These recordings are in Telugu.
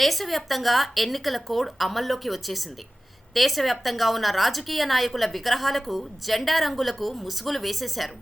దేశవ్యాప్తంగా ఎన్నికల కోడ్ అమల్లోకి వచ్చేసింది. దేశవ్యాప్తంగా ఉన్న రాజకీయ నాయకుల విగ్రహాలకు జెండా రంగులకు ముసుగులు వేసేశారు.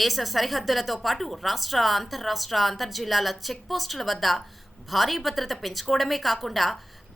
దేశ సరిహద్దులతో పాటు రాష్ట్ర అంతర్రాష్ట్ర అంతర్జిల్లాల చెక్పోస్టుల వద్ద భారీ భద్రత పెంచుకోవడమే కాకుండా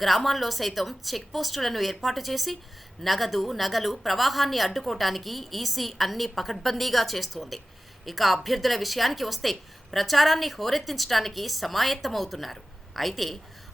గ్రామాల్లో సైతం చెక్పోస్టులను ఏర్పాటు చేసి నగదు నగలు ప్రవాహాన్ని అడ్డుకోవటానికి ఈసీ అన్ని పకడ్బందీగా చేస్తోంది. ఇక అభ్యర్థుల విషయానికి వస్తే ప్రచారాన్ని హోరెత్తించడానికి సమాయత్తమవుతున్నారు. అయితే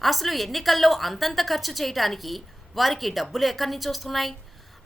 అసలు ఎన్నికల్లో అంతంత ఖర్చు చేయటానికి వారికి డబ్బులు ఎక్కడి నుంచి వస్తున్నాయి?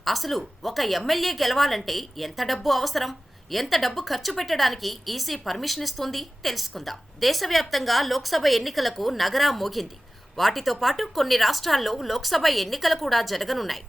అసలు ఒక ఎమ్మెల్యే గెలవాలంటే ఎంత డబ్బు అవసరం? ఎంత డబ్బు ఖర్చు పెట్టడానికి ఈసీ పర్మిషన్ ఇస్తుంది? తెలుసుకుందాం. దేశవ్యాప్తంగా లోక్సభ ఎన్నికలకు నగరా మోగింది. వాటితో పాటు కొన్ని రాష్ట్రాల్లో లోక్సభ ఎన్నికలు కూడా జరగనున్నాయి.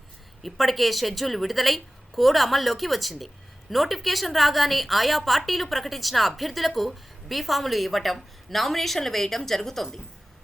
ఇప్పటికే షెడ్యూల్ విడుదలై కోడ్ అమల్లోకి వచ్చింది. నోటిఫికేషన్ రాగానే ఆయా పార్టీలు ప్రకటించిన అభ్యర్థులకు బీఫాములు ఇవ్వటం నామినేషన్లు వేయటం జరుగుతోంది.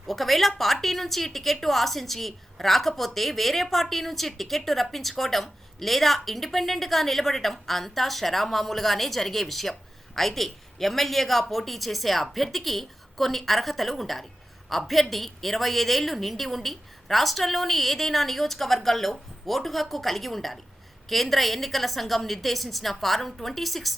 ఒకవేళ పార్టీ నుంచి టికెట్టు ఆశించి రాకపోతే వేరే పార్టీ నుంచి టికెట్టు రప్పించుకోవటం లేదా ఇండిపెండెంట్గా నిలబడటం అంతా షరామామూలుగానే జరిగే విషయం. అయితే ఎమ్మెల్యేగా పోటీ చేసే అభ్యర్థికి కొన్ని అర్హతలు ఉండాలి. అభ్యర్థి ఇరవై ఐదేళ్ళు నిండి ఉండి రాష్ట్రంలోని ఏదైనా నియోజకవర్గంలో ఓటు హక్కు కలిగి ఉండాలి. కేంద్ర ఎన్నికల సంఘం నిర్దేశించిన ఫారం ట్వంటీ సిక్స్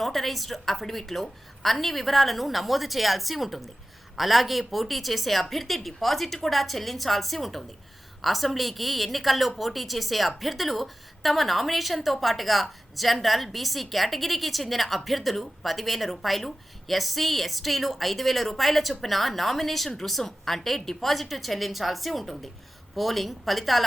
నోటరైజ్డ్ అఫిడవిట్లో అన్ని వివరాలను నమోదు చేయాల్సి ఉంటుంది. అలాగే పోటీ చేసే అభ్యర్థి డిపాజిట్ కూడా చెల్లించాల్సి ఉంటుంది. అసెంబ్లీకి ఎన్నికల్లో పోటీ చేసే అభ్యర్థులు తమ నామినేషన్తో పాటుగా జనరల్ బీసీ కేటగిరీకి చెందిన అభ్యర్థులు పదివేల రూపాయలు ఎస్సీ ఎస్టీలు ఐదు వేల రూపాయల చొప్పున నామినేషన్ రుసుం అంటే డిపాజిట్ చెల్లించాల్సి ఉంటుంది. పోలింగ్ ఫలితాల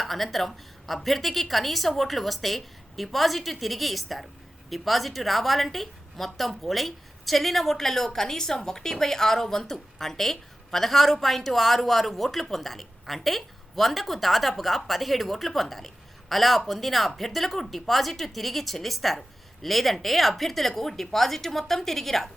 అనంతరం అభ్యర్థికి కనీస ఓట్లు వస్తే డిపాజిట్ తిరిగి ఇస్తారు. డిపాజిట్ రావాలంటే మొత్తం పోలై చెల్లిన ఓట్లలో కనీసం ఒకటి బై ఆరో వంతు అంటే పదహారు పాయింట్ ఆరు ఆరు ఓట్లు పొందాలి. అంటే వందకు దాదాపుగా పదిహేడు ఓట్లు పొందాలి. అలా పొందిన అభ్యర్థులకు డిపాజిట్ తిరిగి చెల్లిస్తారు. లేదంటే అభ్యర్థులకు డిపాజిట్ మొత్తం తిరిగి రాదు.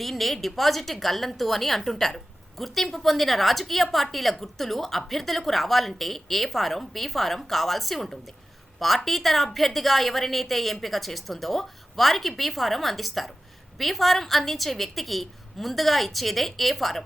దీన్నే డిపాజిట్ గల్లంతు అని అంటుంటారు. గుర్తింపు పొందిన రాజకీయ పార్టీల గుర్తులు అభ్యర్థులకు రావాలంటే ఏ ఫారం బి ఫారం కావాల్సి ఉంటుంది. పార్టీ తన అభ్యర్థిగా ఎవరినైతే ఎంపిక చేస్తుందో వారికి బి ఫారం అందిస్తారు. బి ఫారం అందించే వ్యక్తికి ముందుగా ఇచ్చేదే ఏ ఫారం.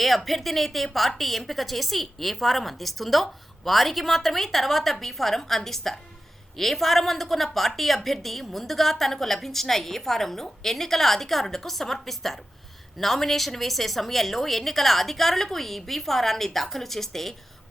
ఏ అభ్యర్థినైతే పార్టీ ఎంపిక చేసి ఏ ఫారం అందిస్తుందో వారికి మాత్రమే తర్వాత బి ఫారం అందిస్తారు. ఏ ఫారం అందుకున్న పార్టీ అభ్యర్థి ముందుగా తనకు లభించిన ఏ ఫారంను ఎన్నికల అధికారులకు సమర్పిస్తారు. నామినేషన్ వేసే సమయంలో ఎన్నికల అధికారులకు ఈ బి ఫారాన్ని దాఖలు చేస్తే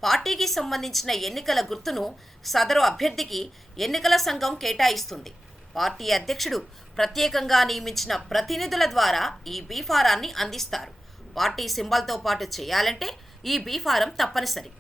పార్టీకి సంబంధించిన ఎన్నికల గుర్తును సదరు అభ్యర్థికి ఎన్నికల సంఘం కేటాయిస్తుంది. పార్టీ అధ్యక్షుడు ప్రత్యేకంగా నియమించిన ప్రతినిధుల ద్వారా ఈ బీ ఫారాన్ని అందిస్తారు. పార్టీ సింబల్తో పాటు చేయాలంటే ఈ బీ ఫారం తప్పనిసరి.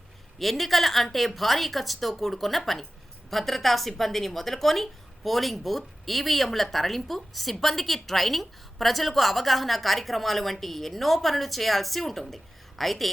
ఎన్నికల అంటే భారీ ఖర్చుతో కూడుకున్న పని. భద్రతా సిబ్బందిని మొదలుకొని పోలింగ్ బూత్ ఈవీఎంల తరలింపు సిబ్బందికి ట్రైనింగ్ ప్రజలకు అవగాహన కార్యక్రమాలు వంటి ఎన్నో పనులు చేయాల్సి ఉంటుంది. అయితే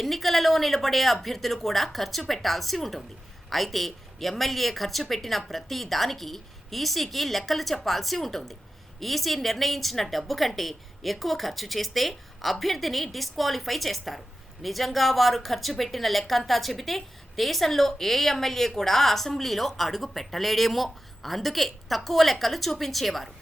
ఎన్నికలలో నిలబడే అభ్యర్థులు కూడా ఖర్చు పెట్టాల్సి ఉంటుంది. అయితే ఎమ్మెల్యే ఖర్చు పెట్టిన ప్రతి దానికి ఈసీకి లెక్కలు చెప్పాల్సి ఉంటుంది. ఈసీ నిర్ణయించిన డబ్బు కంటే ఎక్కువ ఖర్చు చేస్తే అభ్యర్థిని డిస్క్వాలిఫై చేస్తారు. నిజంగా వారు ఖర్చు పెట్టిన లెక్కంతా చెబితే దేశంలో ఏ ఎమ్మెల్యే కూడా అసెంబ్లీలో అడుగు పెట్టలేడేమో. అందుకే తక్కువ లెక్కలు చూపించేవారు.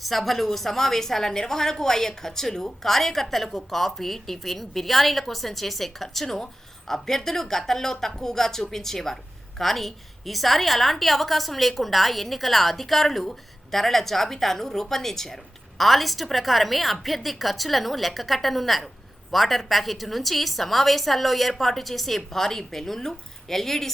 సభలు సమావేశాల నిర్వహణకు అయ్యే ఖర్చులు కార్యకర్తలకు కాఫీ టిఫిన్ బిర్యానీల కోసం చేసే ఖర్చును అభ్యర్థులు గతంలో తక్కువగా చూపించేవారు. కానీ ఈసారి అలాంటి అవకాశం లేకుండా ఎన్నికల అధికారులు ధరల జాబితాను రూపొందించారు. ఆ లిస్టు ప్రకారమే అభ్యర్థి ఖర్చులను లెక్క కట్టనున్నారు. వాటర్ ప్యాకెట్ నుంచి సమావేశాల్లో ఏర్పాటు చేసే భారీ బెలూన్లు ఎల్ఈడి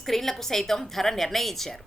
స్క్రీన్లకు సైతం ధర నిర్ణయించారు.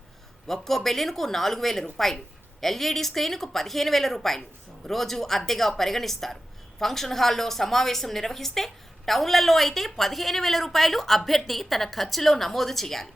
ఒక్కో బెలూన్కు నాలుగు వేల రూపాయలు ఎల్ఈడి స్క్రీన్కు పదిహేను వేల రూపాయలు రోజు అద్దెగా పరిగణిస్తారు. ఫంక్షన్ హాల్లో సమావేశం నిర్వహిస్తే టౌన్లలో అయితే పదిహేను వేల రూపాయలు అభ్యర్థి తన ఖర్చులో నమోదు చేయాలి.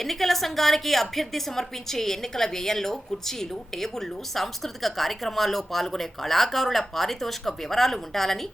ఎన్నికల సంఘానికి అభ్యర్థి సమర్పించే ఎన్నికల వ్యయంలో కుర్చీలు టేబుళ్ళు సాంస్కృతిక కార్యక్రమాల్లో పాల్గొనే కళాకారుల పారితోషిక వివరాలు ఉండాలని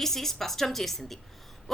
ఈసీ స్పష్టం చేసింది.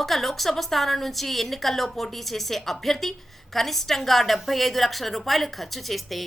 ఒక లోక్సభ స్థానం నుంచి ఎన్నికల్లో పోటీ చేసే అభ్యర్థి కనిష్టంగా డెబ్బై ఐదు లక్షల రూపాయలు ఖర్చు చేస్తే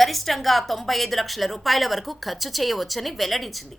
గరిష్టంగా తొంభై ఐదు లక్షల రూపాయల వరకు ఖర్చు చేయవచ్చని వెల్లడించింది.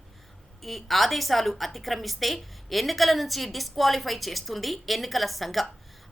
ఈ ఆదేశాలు అతిక్రమిస్తే ఎన్నికల నుంచి డిస్క్వాలిఫై చేస్తుంది ఎన్నికల సంఘం.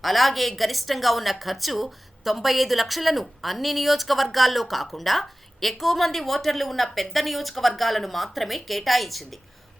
అలాగే గరిష్టంగా ఉన్న ఖర్చు తొంభై ఐదు లక్షలను అన్ని నియోజకవర్గాల్లో కాకుండా ఎక్కువ మంది ఓటర్లు ఉన్న పెద్ద నియోజకవర్గాలను మాత్రమే కేటాయించింది.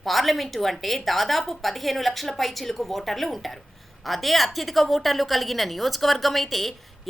పార్లమెంటు అంటే దాదాపు పదిహేను లక్షల పై చిలుకు ఓటర్లు ఉంటారు. అదే అత్యధిక ఓటర్లు కలిగిన నియోజకవర్గం అయితే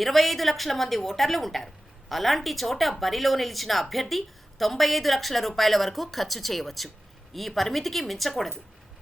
ఇరవై ఐదు లక్షల మంది ఓటర్లు ఉంటారు. అలాంటి చోట బరిలో నిలిచిన అభ్యర్థి తొంభై ఐదు లక్షల రూపాయల వరకు ఖర్చు చేయవచ్చు. ఈ పరిమితికి మించకూడదు.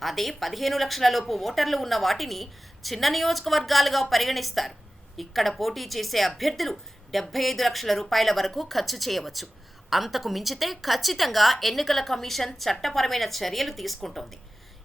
అదే పదిహేను లక్షల లోపు ఓటర్లు ఉన్న వాటిని చిన్న నియోజకవర్గాలుగా పరిగణిస్తారు. ఇక్కడ పోటీ చేసే అభ్యర్థులు డెబ్బై ఐదు లక్షల రూపాయల వరకు ఖర్చు చేయవచ్చు. అంతకు మించితే ఖచ్చితంగా ఎన్నికల కమిషన్ చట్టపరమైన చర్యలు తీసుకుంటోంది.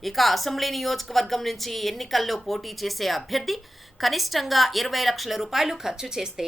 ఇక అసెంబ్లీ నియోజకవర్గం నుంచి ఎన్నికల్లో పోటీ చేసే అభ్యర్థి కనిష్టంగా ఇరవై లక్షల రూపాయలు ఖర్చు చేస్తే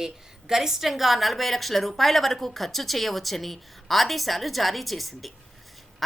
గరిష్టంగా నలభై లక్షల రూపాయల వరకు ఖర్చు చేయవచ్చని ఆదేశాలు జారీ చేసింది.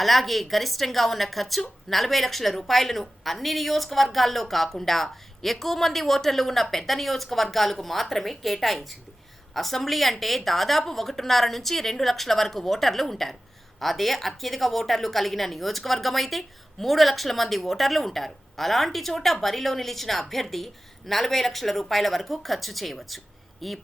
అలాగే గరిష్టంగా ఉన్న ఖర్చు నలభై లక్షల రూపాయలను అన్ని నియోజకవర్గాల్లో కాకుండా ఎక్కువ మంది ఓటర్లు ఉన్న పెద్ద నియోజకవర్గాలకు మాత్రమే కేటాయించింది. అసెంబ్లీ అంటే దాదాపు ఒకటిన్నర నుంచి రెండు లక్షల వరకు ఓటర్లు ఉంటారు. అదే అత్యధిక ఓటర్లు కలిగిన నియోజకవర్గం అయితే మూడు లక్షల మంది ఓటర్లు ఉంటారు. అలాంటి చోట బరిలో నిలిచిన అభ్యర్థి నలభై లక్షల రూపాయల వరకు ఖర్చు చేయవచ్చు. ఈ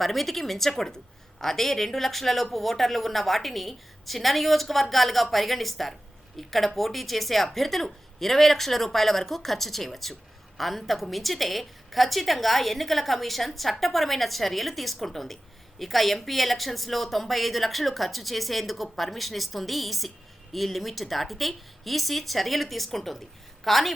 పరిమితికి మించకూడదు. అదే రెండు లక్షల లోపు ఓటర్లు ఉన్న వాటిని చిన్న నియోజకవర్గాలుగా పరిగణిస్తారు. ఇక్కడ పోటీ చేసే అభ్యర్థులు ఇరవై లక్షల రూపాయల వరకు ఖర్చు చేయవచ్చు. అంతకు మించితే ఖచ్చితంగా ఎన్నికల కమిషన్ చట్టపరమైన చర్యలు తీసుకుంటుంది. ఇక ఎంపీ ఎలక్షన్స్లో తొంభై ఐదు లక్షలు ఖర్చు చేసేందుకు పర్మిషన్ ఇస్తుంది ఈసీ. ఈ లిమిట్ దాటితే ఈసీ చర్యలు తీసుకుంటుంది. కానీ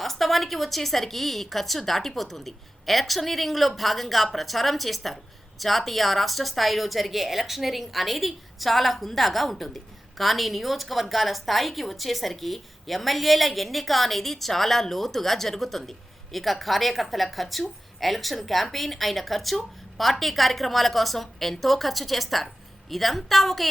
వాస్తవానికి వచ్చేసరికి ఈ ఖర్చు దాటిపోతుంది. ఎలక్షనీరింగ్లో భాగంగా ప్రచారం చేస్తారు. జాతీయ రాష్ట్ర స్థాయిలో జరిగే ఎలక్షనీరింగ్ అనేది చాలా హుందాగా ఉంటుంది. కానీ నియోజకవర్గాల స్థాయికి వచ్చేసరికి ఎమ్మెల్యేల ఎన్నిక అనేది చాలా లోతుగా జరుగుతుంది. ఇక కార్యకర్తల ఖర్చు ఎలక్షన్ క్యాంపెయిన్ అయిన ఖర్చు పార్టీ కార్యక్రమాల కోసం ఎంతో ఖర్చు చేస్తారు. ఇదంతా ఒక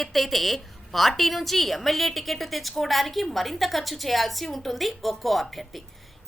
ఎత్తైతే పార్టీ నుంచి ఎమ్మెల్యే టికెట్ తెచ్చుకోవడానికి మరింత ఖర్చు చేయాల్సి ఉంటుంది ఒక్కో అభ్యర్థి.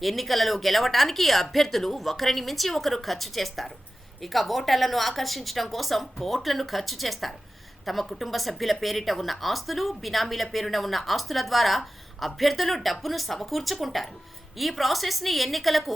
ఎన్నికలలో గెలవటానికి అభ్యర్థులు ఒకరిని మించి ఒకరు ఖర్చు చేస్తారు. ఇక ఓటర్లను ఆకర్షించడం కోసం కోట్లను ఖర్చు చేస్తారు. తమ కుటుంబ సభ్యుల పేరిట ఉన్న ఆస్తులు బినామీల పేరున ఉన్న ఆస్తుల ద్వారా అభ్యర్థులు డబ్బును సమకూర్చుకుంటారు. ఈ ప్రాసెస్ని ఎన్నికలకు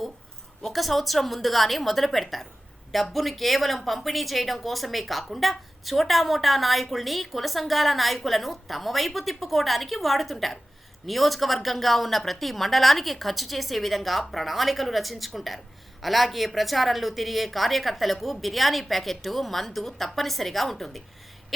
ఒక సంవత్సరం ముందుగానే మొదలు పెడతారు. డబ్బును కేవలం పంపిణీ చేయడం కోసమే కాకుండా చోటామోటా నాయకుల్ని కుల సంఘాల నాయకులను తమ వైపు తిప్పుకోవడానికి వాడుతుంటారు. నియోజకవర్గంగా ఉన్న ప్రతి మండలానికి ఖర్చు చేసే విధంగా ప్రణాళికలు రచించుకుంటారు. అలాగే ప్రచారంలో తిరిగే కార్యకర్తలకు బిర్యానీ ప్యాకెట్టు మందు తప్పనిసరిగా ఉంటుంది.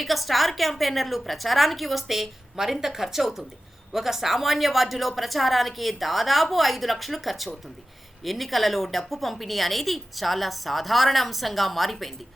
ఇక స్టార్ క్యాంపెయినర్లు ప్రచారానికి వస్తే మరింత ఖర్చు అవుతుంది ఒక సామాన్య వార్డులో ప్రచారానికి దాదాపు ఐదు లక్షలు ఖర్చు అవుతుంది ఎన్నికలలో డబ్బు పంపిణీ అనేది చాలా సాధారణ అంశంగా మారిపోయింది.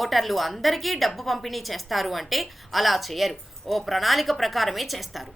ఓటర్లు అందరికీ డబ్బు పంపిణీ చేస్తారు అంటే అలా చేయరు. ఓ ప్రణాళిక ప్రకారమే చేస్తారు.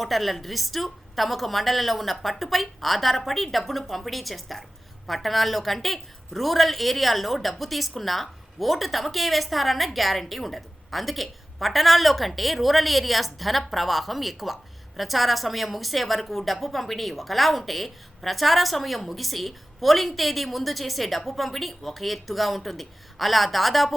ఓటర్ల లిస్టు తమకు మండలంలో ఉన్న పట్టుపై ఆధారపడి డబ్బును పంపిణీ చేస్తారు. పట్టణాల్లో కంటే రూరల్ ఏరియాల్లో డబ్బు తీసుకున్నా ఓటు తమకే వేస్తారన్న గ్యారంటీ ఉండదు. అందుకే పట్టణాల్లో కంటే రూరల్ ఏరియాస్ ధన ప్రవాహం ఎక్కువ. ప్రచార సమయం ముగిసే వరకు డబ్బు పంపిణీ ఒకలా ఉంటే ప్రచార సమయం ముగిసి పోలింగ్ తేదీ ముందు చేసే డబ్బు పంపిణీ ఒక ఎత్తుగా ఉంటుంది. అలా దాదాపు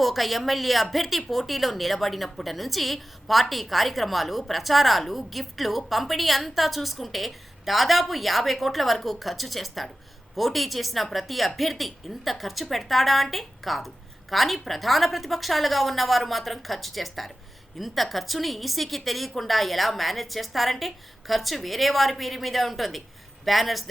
ఒక ఎమ్మెల్యే అభ్యర్థి పోటీలో నిలబడినప్పటి నుంచి పార్టీ కార్యక్రమాలు ప్రచారాలు గిఫ్ట్లు పంపిణీ అంతా చూసుకుంటే దాదాపు యాభై కోట్ల వరకు ఖర్చు చేస్తాడు. పోటీ చేసిన ప్రతి అభ్యర్థి ఇంత ఖర్చు పెడతాడా అంటే కాదు. కానీ ప్రధాన ప్రతిపక్షాలుగా ఉన్నవారు మాత్రం ఖర్చు చేస్తారు. ఇంత ఖర్చుని ఈసీకి తెలియకుండా ఎలా మేనేజ్ చేస్తారంటే ఖర్చు వేరే వారి పేరు మీద ఉంటుంది. బ్యానర్స్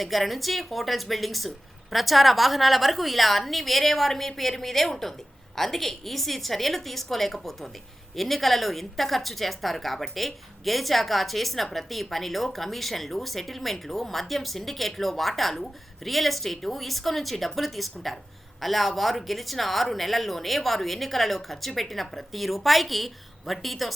దగ్గర నుంచి హోటల్స్ బిల్డింగ్స్ ప్రచార వాహనాల వరకు ఇలా అన్ని వేరే వారి మీ పేరు మీదే ఉంటుంది. అందుకే ఈసీ చర్యలు తీసుకోలేకపోతుంది. ఎన్నికలలో ఎంత ఖర్చు చేస్తారు కాబట్టి గెలిచాక చేసిన ప్రతి పనిలో కమిషన్లు సెటిల్మెంట్లు మద్యం సిండికేట్లో వాటాలు రియల్ ఎస్టేటు ఇసుక నుంచి డబ్బులు తీసుకుంటారు. అలా వారు గెలిచిన ఆరు నెలల్లోనే వారు ఎన్నికలలో ఖర్చు పెట్టిన ప్రతి రూపాయికి వడ్డీతో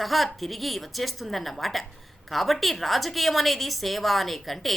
సహా తిరిగి వచ్చేస్తుందన్నమాట కాబట్టి రాజకీయం అనేది సేవ అనే కంటే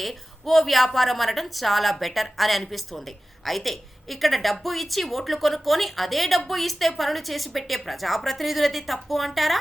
ఓ వ్యాపారం అనడం చాలా బెటర్ అని అనిపిస్తుంది. అయితే ఇక్కడ డబ్బు ఇచ్చి ఓట్లు కొనుక్కొని అదే డబ్బు ఇస్తే పనులు చేసి పెట్టే ప్రజాప్రతినిధులది తప్పు అంటారా?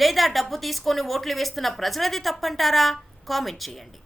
లేదా డబ్బు తీసుకొని ఓట్లు వేస్తున్న ప్రజలది తప్పంటారా? కామెంట్ చేయండి.